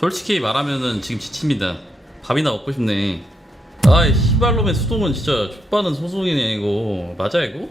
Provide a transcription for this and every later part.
솔직히 말하면은 지금 지칩니다. 밥이나 먹고 싶네. 아이 시발놈의 수동은 진짜 족바는 소송이네 이거 맞아 이거?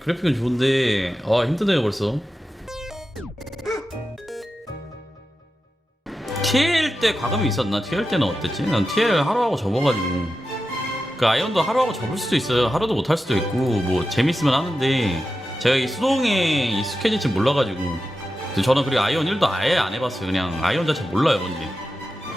그래픽은 좋은데 아 힘드네요 벌써. TL 때 과금이 있었나? TL 때는 어땠지? 난 TL 하루하고 접어가지고 그 아이언도 하루하고 접을 수도 있어요. 하루도 못 할 수도 있고 뭐 재밌으면 하는데 제가 이 수동에 익숙해질지 몰라가지고 저는 그리고 아이온 1도 아예 안 해봤어요. 그냥 아이온 자체 몰라요, 뭔지.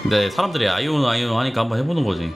근데 사람들이 아이온 아이온 하니까 한번 해보는 거지.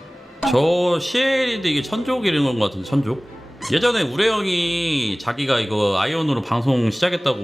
저 CL인데 이게 천족 이런 것 같은데 천족? 예전에 우레 형이 자기가 이거 아이온으로 방송 시작했다고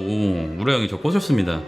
우레 형이 저 꼬셨습니다.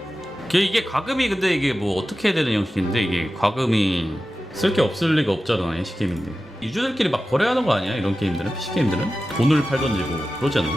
그 이게 과금이 근데 이게 뭐 어떻게 해야 되는 형식인데 이게 과금이 쓸 게 없을 리가 없잖아 NC 게임인데 유저들끼리 막 거래하는 거 아니야 이런 게임들은 PC 게임들은 돈을 팔던지 뭐 그러지 않나?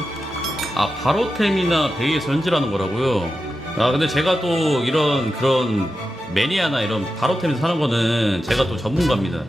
아 바로템이나 베이에서 현질하는 거라고요. 아 근데 제가 또 이런 그런 매니아나 이런 바로템에서 사는 거는 제가 또 전문가입니다.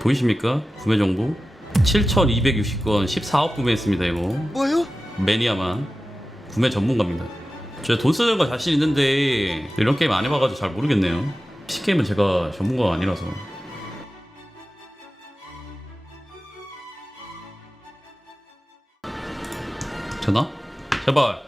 보이십니까? 구매 정보 7,260건 14억 구매했습니다 이거. 뭐요? 매니아만 구매 전문가입니다. 제가 돈 쓰는 거 자신 있는데 이런 게임 안 해봐가지고 잘 모르겠네요. PC 게임은 제가 전문가가 아니라서. 되나? 제발.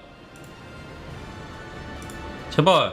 제발.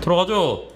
들어가죠.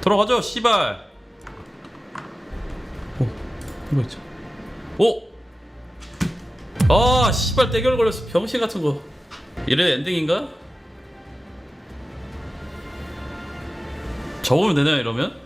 들어가죠, 씨발. 오, 이거 있죠. 오! 아 씨발 떼결 걸렸어 병신 같은 거 이래 엔딩인가? 접으면 되나요 이러면?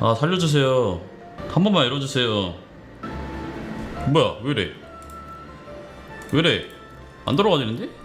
아 살려주세요 한 번만 열어주세요 뭐야 왜이래 왜이래 안 들어가지는데?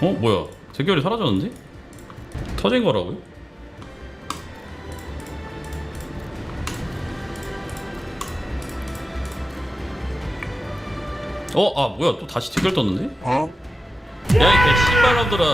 어 뭐야 대결이 사라졌는데? 터진 거라고요? 어? 아 뭐야 또 다시 대결 떴는데? 어? 야이 개씨발놈들아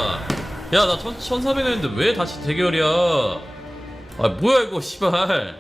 야 나 1400원인데 왜 다시 대결이야 아 뭐야 이거 씨발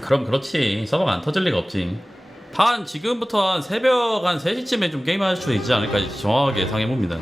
그럼 그렇지 서버가 안 터질 리가 없지 한 지금부터 한 새벽 한 3시쯤에 좀 게임할 수 있지 않을까 정확하게 예상해봅니다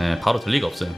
예 바로 될 리가 없어요.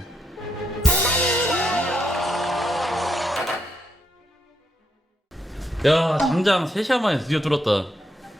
야 장장 3시간 만에 드디어 뚫었다.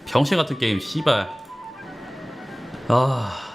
병신 같은 게임 씨발. 아.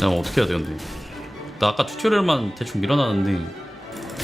나 어떻게 해야 돼 근데? 나 아까 튜토리얼만 대충 밀어놨는데.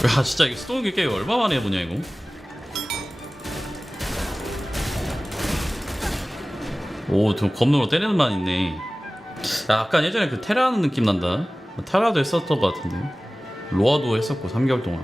야 진짜 이게 스톤기 게임 얼마 만에 해보냐 이거 오좀 검으로 때리는 만 있네. 야, 약간 예전에 그 테라 하는 느낌 난다. 테라도 했었던 것 같은데. 로아도 했었고 3개월 동안.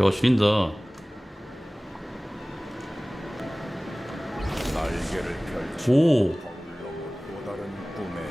야 날개를 펼쳐 오. 또 다른 꿈에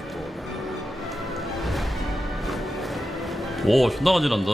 도달. 오 존나 간지난다.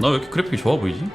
나 왜 이렇게 그래픽이 좋아 보이지?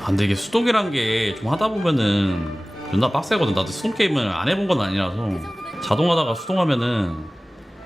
아 근데 이게 수동이란 게 좀 하다 보면은 존나 빡세거든 나도 수동 게임을 안 해본 건 아니라서 자동하다가 수동하면은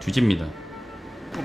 뒤집니다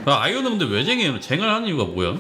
아, 아이오는 근데 왜 쟁해요? 쟁을 하는 이유가 뭐야?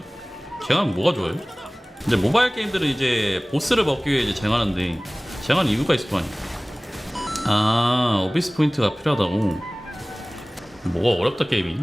쟁하면 뭐가 좋아요? 근데 모바일 게임들은 이제 보스를 먹기 위해 이제 쟁하는데 쟁하는 이유가 있을 거 아니야 아 오비스 포인트가 필요하다고 뭐가 어렵다 게임이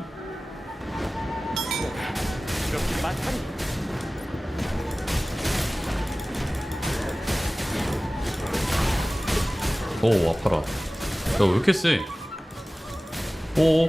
오 아파라 야 왜 이렇게 세? 오.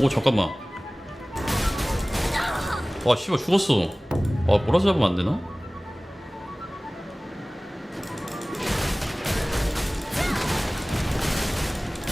오 잠깐만 아 씨발 죽었어 아 몰아서 잡으면 안 되나?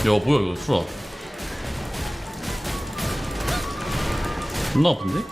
야 뭐야 이거 수라 존나 아픈데? 야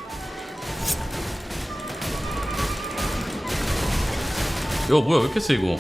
뭐야 왜 이렇게 세 이거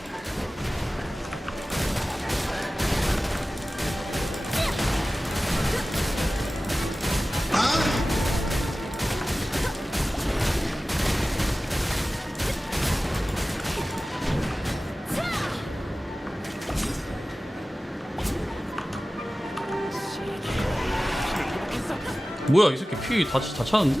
뭐야 이 새끼 피 다 다 차는데?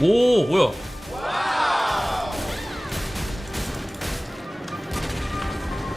오 뭐야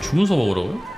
주문서 먹으라고요?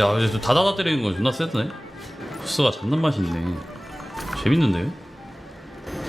야 이제 또 다다다 때리는 거 존나 세드네 코스가 잡는 맛이 있네 재밌는데?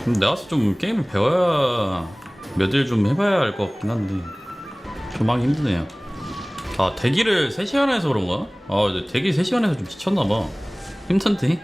근데 내가 봤을 때좀 게임을 배워야 몇 일 좀 해봐야 할것 같긴 한데 좀 하기 힘드네요 아 대기를 3시간 해서 그런가? 아 이제 대기 3시간 해서 좀 지쳤나봐 힘든데?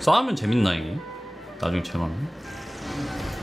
싸우면 재밌나 이게? 나중에 쟁하면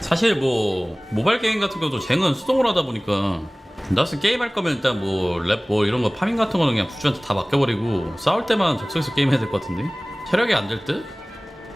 사실 뭐 모바일 게임 같은 경우도 쟁은 수동으로 하다 보니까 나스 게임 할 거면 일단 뭐 랩뭐 이런 거 파밍 같은 거는 그냥 부주한테 다 맡겨버리고 싸울 때만 적성에서 게임 해야 될 것 같은데? 체력이 안 될 듯?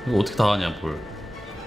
이거 어떻게 다 하냐 볼.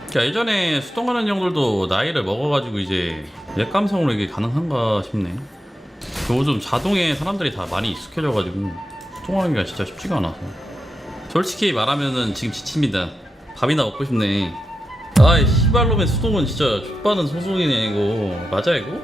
그러니까 예전에 수동하는 형들도 나이를 먹어가지고 이제 옛 감성으로 이게 가능한가 싶네. 그 요즘 자동에 사람들이 다 많이 익숙해져가지고 수동하는 게 진짜 쉽지가 않아서. 솔직히 말하면은 지금 지칩니다. 밥이나 먹고 싶네. 아이 씨발놈의 수동은 진짜 족바는 소송이네 이거. 맞아 이거?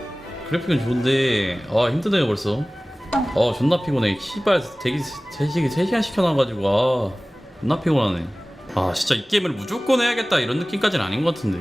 그래픽은 좋은데 아 힘드네요 벌써. 아 존나 피곤해. 씨발 대기 3시간, 3시간 시켜놔가지고 아 존나 피곤하네. 아 진짜 이 게임을 무조건 해야겠다 이런 느낌까지는 아닌 것 같은데.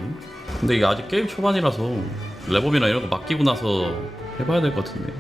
근데 이게 아직 게임 초반이라서 랩업이나 이런 거 맡기고 나서 해봐야 될 것 같은데.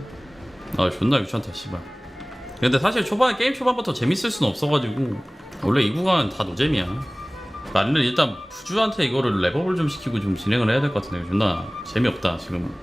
아 존나 귀찮다 씨발. 근데 사실 초반에 게임 초반부터 재밌을 수는 없어가지고 원래 이 구간은 다 노잼이야. 나는 일단 부주한테 이거를 랩업을 좀 시키고 좀 진행을 해야 될 것 같은데 존나 재미없다 지금 음,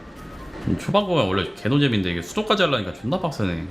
초반 구간 원래 개노잼인데 이게 수도까지 하려니까 존나 빡세네.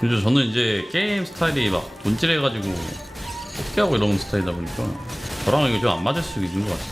그래서 저는 이제 게임 스타일이 막 돈질해가지고 어떻게 하고 이런 스타일이다 보니까 저랑 이게 좀 안 맞을 수 있는 것 같아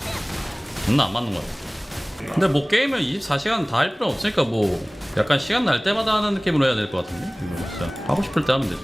존나 안 맞는 것 같아 근데 뭐 게임을 24시간 다 할 필요 없으니까 뭐 약간 시간 날 때마다 하는 느낌으로 해야 될 것 같은데? 이거 진짜 하고 싶을 때 하면 되지.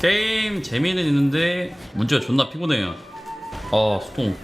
게임 재미는 있는데 문제가 존나 피곤해요. 아 소통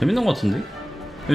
재밌는 것 같은데?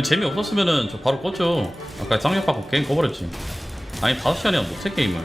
재미없었으면은 저 바로 껐죠. 아까 쌍욕 받고 게임 꺼버렸지. 아니 5시간이나 못해 게임을.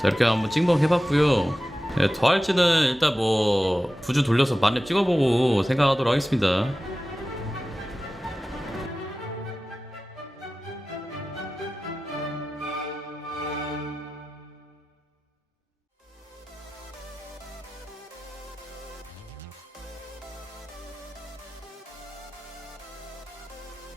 자 이렇게 한번 찡봉 해봤고요. 네, 더 할지는 일단 뭐 부주 돌려서 만렙 찍어보고 생각하도록 하겠습니다